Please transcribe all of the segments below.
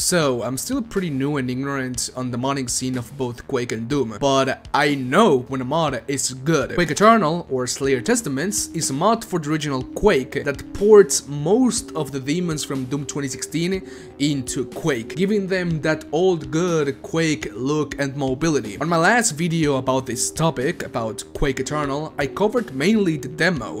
So, I'm still pretty new and ignorant on the modding scene of both Quake and Doom, but I know when a mod is good. Quake Eternal, or Slayer Testaments, is a mod for the original Quake that ports most of the demons from Doom 2016 into Quake, giving them that old good Quake look and mobility. On my last video about this topic, about Quake Eternal, I covered mainly the demo,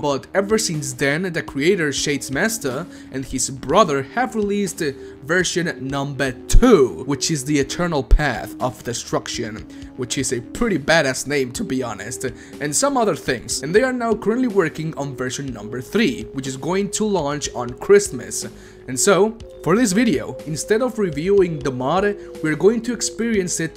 but ever since then, the creator Shadesmaster and his brother have released version number 2, which is the Eternal Path of Destruction, which is a pretty badass name to be honest, and some other things. And they are now currently working on version number 3, which is going to launch on Christmas. And so, for this video, instead of reviewing the mod, we're going to experience it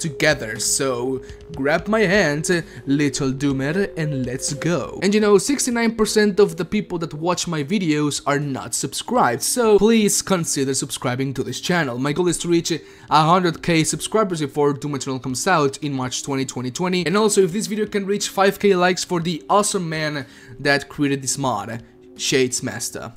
together, so grab my hand, little doomer, and let's go. And you know, 69% of the people that watch my videos are not subscribed, so please consider subscribing to this channel. My goal is to reach 100k subscribers before Doom Eternal comes out in March 2020, and also if this video can reach 5k likes for the awesome man that created this mod, Shadesmaster.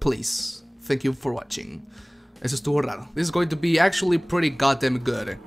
Please. Thank you for watching. Eso estuvo raro. This is going to be actually pretty goddamn good.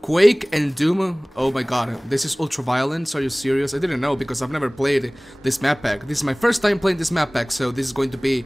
Quake and Doom, oh my god, this is ultra violence, are you serious? I didn't know because I've never played this map pack. This is my first time playing this map pack, so this is going to be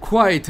quite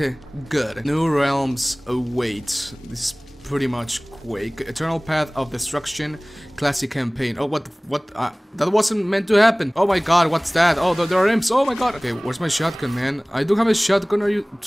good. New realms await. This is pretty much Quake. Eternal Path of Destruction, classic campaign. Oh, what, what, uh, that wasn't meant to happen. Oh my god, what's that? Oh, there are imps. Oh my god. Okay, where's my shotgun, man? I do have a shotgun, are you...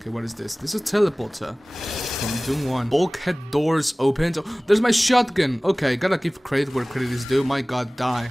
Okay, what is this? This is teleporter from Doom 1. Bulkhead doors opened. Oh, there's my shotgun. Okay, gotta give credit where credit is due. My god, die.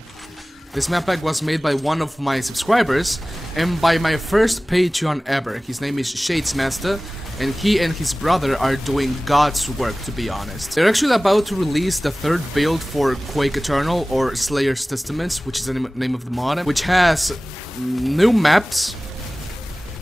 This map pack was made by one of my subscribers and by my first Patreon ever. His name is Shadesmaster and he and his brother are doing God's work to be honest. They're actually about to release the third build for Quake Eternal or Slayer's Testaments, which is the name of the mod, which has new maps.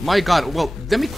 My god, well, let me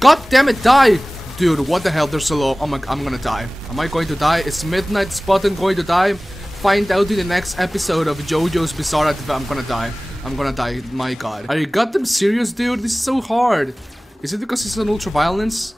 God damn it, die! Dude, what the hell, they're so low. I'm, I'm gonna die. Am I going to die? Is Midnight Spartan going to die? Find out in the next episode of JoJo's Bizarre Adventure. I'm gonna die. I'm gonna die. My god. Are you goddamn serious, dude? This is so hard. Is it because it's an ultra violence?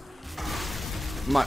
My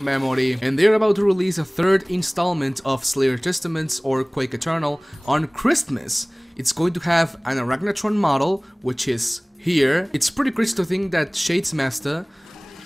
memory. And they're about to release a third installment of Slayer Testaments or Quake Eternal on Christmas. It's going to have an Arachnotron model, which is here, it's pretty crazy to think that Shadesmaster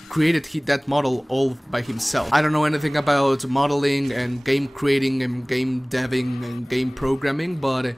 created that model all by himself. I don't know anything about modeling and game creating and game deving and game programming, but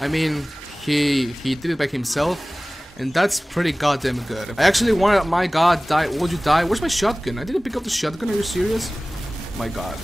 I mean, he he did it by himself, and that's pretty goddamn good. I actually wanted, my god, die, would you die? Where's my shotgun? I didn't pick up the shotgun, are you serious? My god.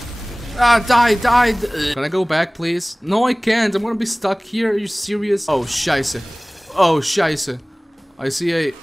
Ah, die, die! Can I go back, please? No, I can't, I'm gonna be stuck here, are you serious? Oh, scheisse. Oh, scheisse. I see a...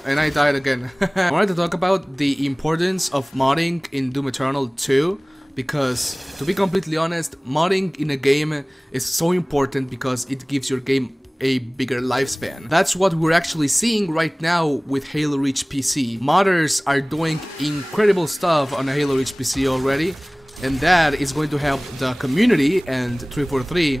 And I died again. I wanted to talk about the importance of modding in Doom Eternal 2 because, to be completely honest, modding in a game is so important because it gives your game a bigger lifespan. That's what we're actually seeing right now with Halo Reach PC. Modders are doing incredible stuff on a Halo Reach PC already, and that is going to help the community and 343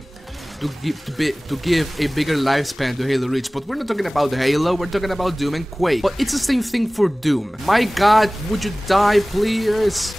to give, to, be, to give a bigger lifespan to Halo Reach. But we're not talking about Halo, we're talking about Doom and Quake. But it's the same thing for Doom. My god, would you die, please?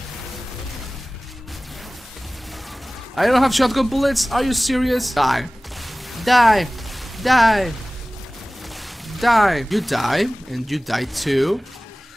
I don't have shotgun bullets, are you serious? Die. Die. Die. Die. You die, and you die too.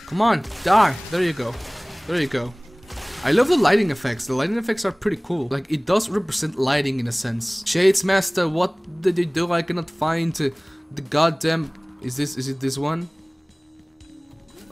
Come on, die. There you go. There you go. I love the lighting effects. The lighting effects are pretty cool. Like, it does represent lighting in a sense. Shades Master, what did you do? I cannot find the goddamn... Is this, is it this one?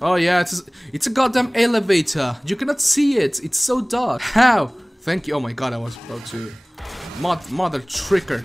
Oh yeah, it's a, it's a goddamn elevator. You cannot see it. It's so dark. How? Thank you. Oh my god, I was about to... Mod, mother tricker.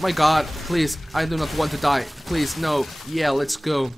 My god, please, I do not want to die. Please, no. Yeah, let's go.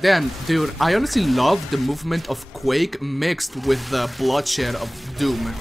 Damn, dude, I honestly love the movement of Quake mixed with the bloodshed of Doom.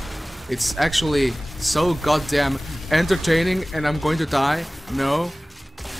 It's actually so goddamn entertaining and I'm going to die. No.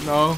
No.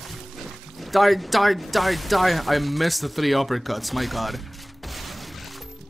Die, die, die, die. I missed the three uppercuts, my god.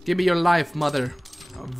Give me your life, mother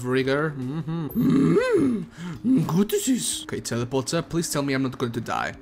rigor. Mm -hmm. Mm -hmm. Good disease. Okay, teleporter, please tell me I'm not going to die.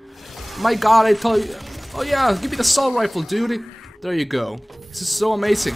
My god, I tell you. Oh yeah, give me the assault rifle, dude. There you go. This is so amazing.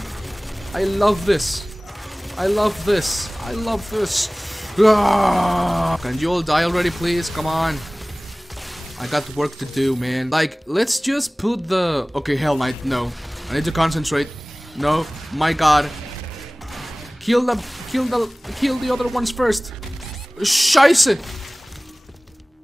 I love this. I love this. I love this. Ah! Can you all die already, please? Come on. I got work to do, man. Like, let's just put the... Okay, Hell Knight, no. I need to concentrate. No, my god. Kill the... Kill the... Kill the other ones first. Scheiße!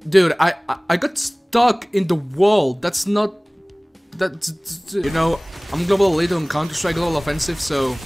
Dude, I, I, I got stuck in the wall. That's not... That's... You know, I'm global elite on Counter-Strike Global Offensive, so...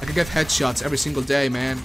I can get headshots every single day, man.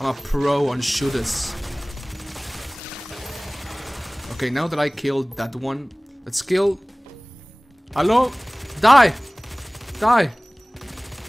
I'm a pro on shooters. Okay, now that I killed that one, let's kill... Hello? Die! Die!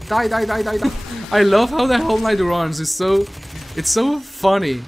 Die, die, die, die, die. I love how the Hell Knight runs. It's so... It's so funny.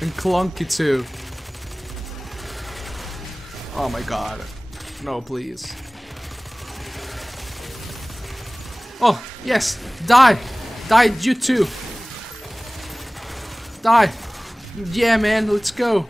And clunky too. Oh my god. No, please. Oh, yes! Die! Die, you too! Die! Yeah, man, let's go!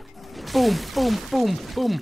Boom, boom, boom, boom!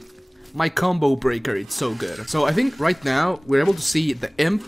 My combo breaker, it's so good. So I think right now, we're able to see the Imp,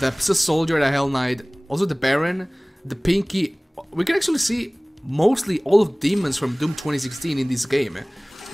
the Pizza Soldier, the Hell Knight, also the Baron, the Pinky. We can actually see mostly all of demons from Doom 2016 in this game, eh?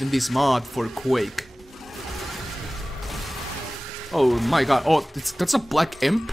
in this mod for Quake. Oh my god, oh, that's a Black Imp?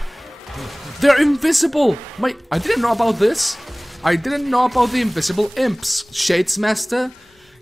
They're invisible! My, I didn't know about this. I didn't know about the invisible imps. Shades Master?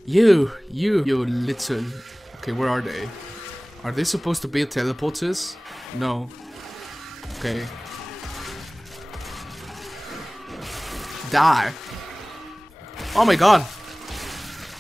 You, you, you little... Okay, where are they? Are they supposed to be teleporters? No. Okay. Die. Oh my god.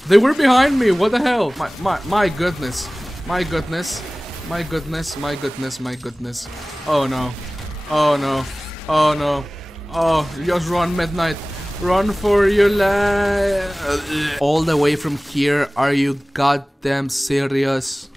They were behind me. What the hell? My, my, my goodness. My goodness. My goodness. My goodness. My goodness. Oh no. Oh no. Oh no. Oh, just run, Midnight. Run for your life. All the way from here, are you goddamn serious?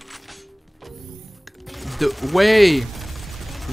The way.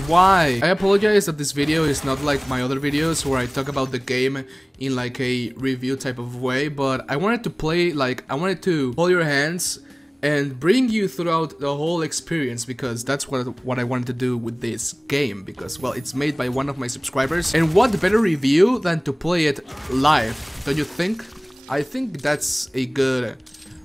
Why? I apologize that this video is not like my other videos where I talk about the game in like a review type of way, but I wanted to play like, I wanted to hold your hands and bring you throughout the whole experience because that's what what I wanted to do with this game because well it's made by one of my subscribers. And what better review than to play it live don't you think? I think that's a good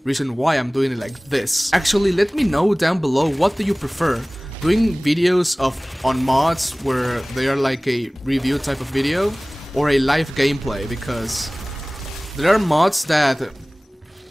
reason why I'm doing it like this. Actually let me know down below what do you prefer doing videos of on mods where they are like a review type of video or a live gameplay because there are mods that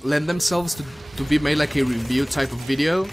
lend themselves to to be made like a review type of video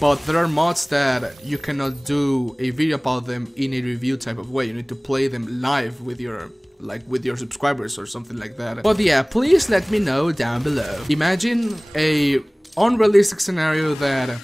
but there are mods that you cannot do a video about them in a review type of way. You need to play them live with your like with your subscribers or something like that. But yeah please let me know down below. Imagine a unrealistic scenario that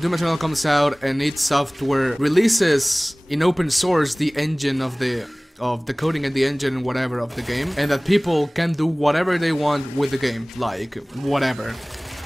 Doom Eternal comes out and id Software releases in open source the engine of the of the coding and the engine whatever of the game and that people can do whatever they want with the game like whatever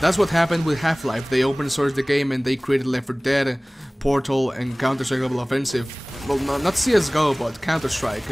that's what happened with Half-Life. They open sourced the game and they created Left 4 Dead, Portal, and Counter-Strike Global Offensive. Well, no, not CSGO, but Counter-Strike.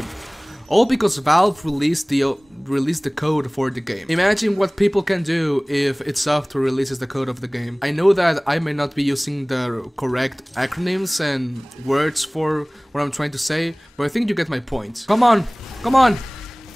All because Valve released the released the code for the game. Imagine what people can do if id Software releases the code of the game. I know that I may not be using the correct acronyms and words for what I'm trying to say, but I think you get my point. Come on, come on,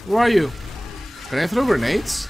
where are you? Can I throw grenades?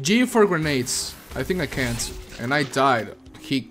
G for grenades. I think I can't. And I died. He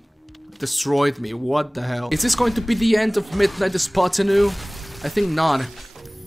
destroyed me. What the hell? Is this going to be the end of Midnight the Spartan? I think not.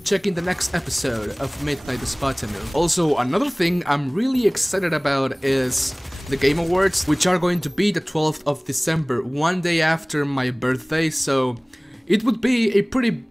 Check in the next episode of Midnight the Spartan. Also, another thing I'm really excited about is the Game Awards, which are going to be the 12th of December, one day after my birthday, so it would be a pretty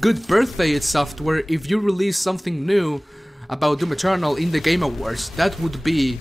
good birthday software if you release something new about Doom Eternal in the Game Awards. That would be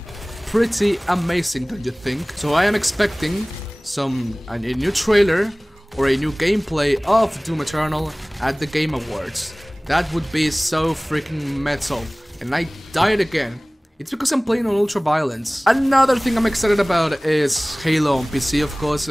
pretty amazing, don't you think? So I am expecting some a new trailer or a new gameplay of Doom Eternal at the Game Awards. That would be so freaking metal. And I died again. It's because I'm playing on Ultra Violence. Another thing I'm excited about is Halo on PC, of course.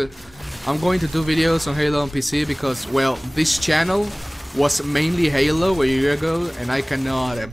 I'm going to do videos on Halo on PC because, well, this channel was mainly Halo a year ago and I cannot... Uh,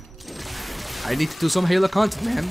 I need to do some Halo content, man.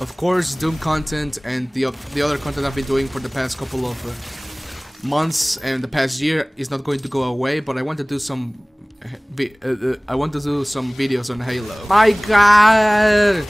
Of course, Doom content and the, the other content I've been doing for the past couple of uh, months and the past year is not going to go away, but I want to do some uh, uh, I want to do some videos on Halo. My god!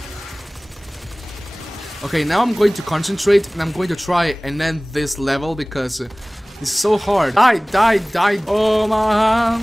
Okay, now I'm going to concentrate and I'm going to try and end this level because it's so hard. Die, die, die. Oh my,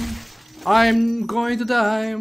I'm going to die.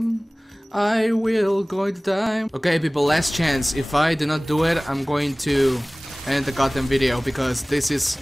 I will going to die. Okay, people, last chance. If I do not do it, I'm going to end the goddamn video because this is...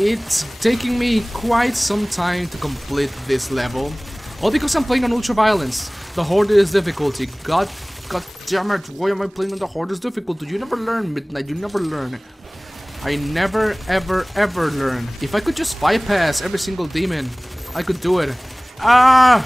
It's taking me quite some time to complete this level. All because I'm playing on Ultra Violence. The hardest difficulty. God God damn it, why am I playing on the hardest difficulty? You never learn, Midnight, you never learn. I never, ever, ever learn. If I could just bypass every single demon, I could do it. Ah!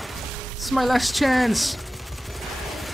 Is my last chance.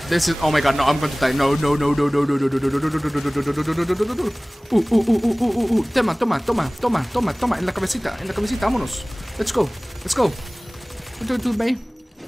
This is oh my god, no, I'm going to die. No, no, no, no, no, no, no, no, no, no, no, no, no, no, no, no, no, no. Uh, uh, uh, uh, uh, uh, uh. Toma, toma, toma, toma, toma, toma. En la cabecita, en la cabecita, vámonos. Let's go, let's go. Do it to me.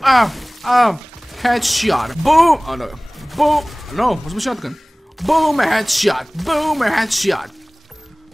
Ah, ah. Headshot. Boom. Oh no. Boom! No, what's my shotgun? Boom! A headshot! Boom! A headshot!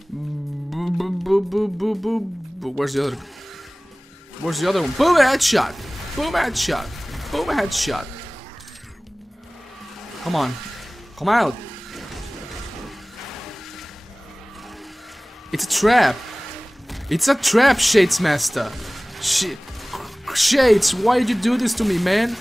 Boom! Boom! Boom! Boom! Boom! Where's the other? Where's the other one? Boom! A headshot! Boom! A headshot! Boom! A headshot! Come on, come out! It's a trap. It's a trap, Shades Master. Sh Shades, why did you do this to me, man?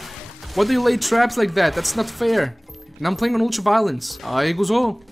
Why do you lay traps like that? That's not fair. And I'm playing on Ultra Violence. Aí, gozou.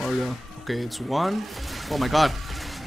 Olha. Okay, it's one. Oh my god.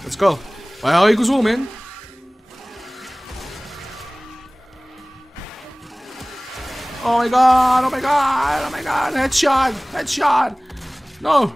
Let's go. Aí, gozou, man. Oh my god, oh my god, oh my god, headshot, headshot. No,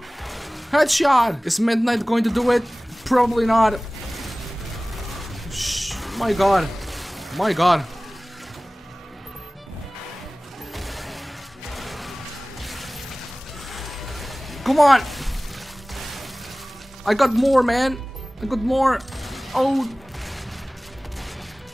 headshot. Is Midnight going to do it? Probably not. Shh, my god. My god. Come on. I got more, man. I got more. Oh.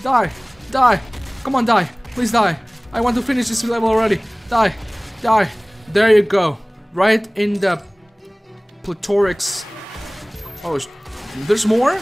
Die. Die. Come on, die. Please die. I want to finish this level already. Die. Die. There you go. Right in the Platorix. Oh, there's more?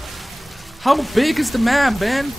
How big is the map, man?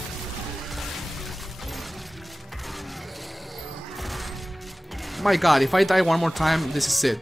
My god, if I die one more time, this is it.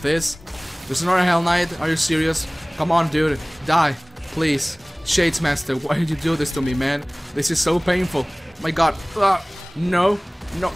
This, there's another Hell Knight, are you serious? Come on, dude, die, please. Shades Master, why did you do this to me, man? This is so painful. My god, uh, no, no,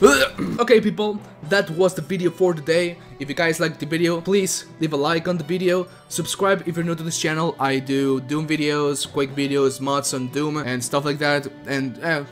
okay, people, that was the video for today. If you guys liked the video, please leave a like on the video. Subscribe if you're new to this channel. I do Doom videos, Quake videos, mods on Doom, and stuff like that. And, uh,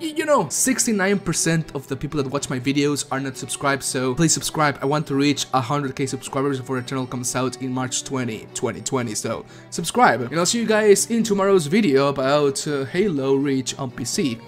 you know, 69% of the people that watch my videos are not subscribed, so please subscribe. I want to reach 100k subscribers before the channel comes out in March 20, 2020, so subscribe. And I'll see you guys in tomorrow's video about uh, Halo Reach on PC.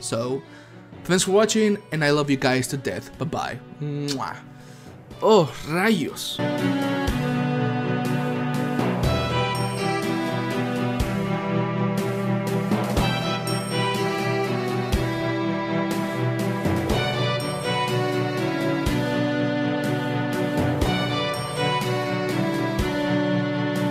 So, thanks for watching, and I love you guys to death. Bye-bye. Oh, rayos.